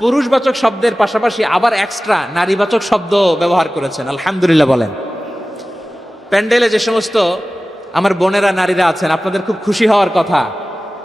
পুরুষবাচক শব্দের পাশাপাশি আবার এক্সট্রা নারীবাচক শব্দ ব্যবহার করেছেন। আলহামদুলিল্লাহ বলেন। প্যান্ডেলে যে সমস্ত আমার বোনেরা, নারীরা আছেন, আপনাদের খুব খুশি হওয়ার কথা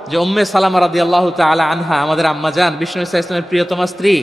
যে উম্মে সালামা রাদি আল্লাহ তালা আনহা, আমাদের আম্মা যান বিষ্ণু ইসা ইসলামের প্রিয়তমা স্ত্রী,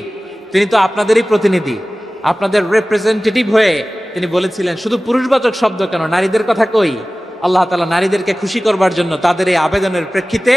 তিনি তো আপনাদেরই প্রতিনিধি। আপনাদের রিপ্রেজেন্টেটিভ হয়ে তিনি বলেছিলেন, শুধু পুরুষবাচক শব্দ কেন? নারীদের কথা কই? আল্লাহ তালা নারীদেরকে খুশি করবার জন্য তাদের এই আবেদনের প্রেক্ষিতে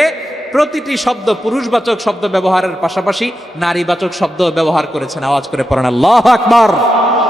প্রতিটি শব্দ পুরুষবাচক শব্দ ব্যবহারের পাশাপাশি নারীবাচক শব্দ ব্যবহার করেছেন। আওয়াজ করে পড়েন, আল্লাহ আকবার!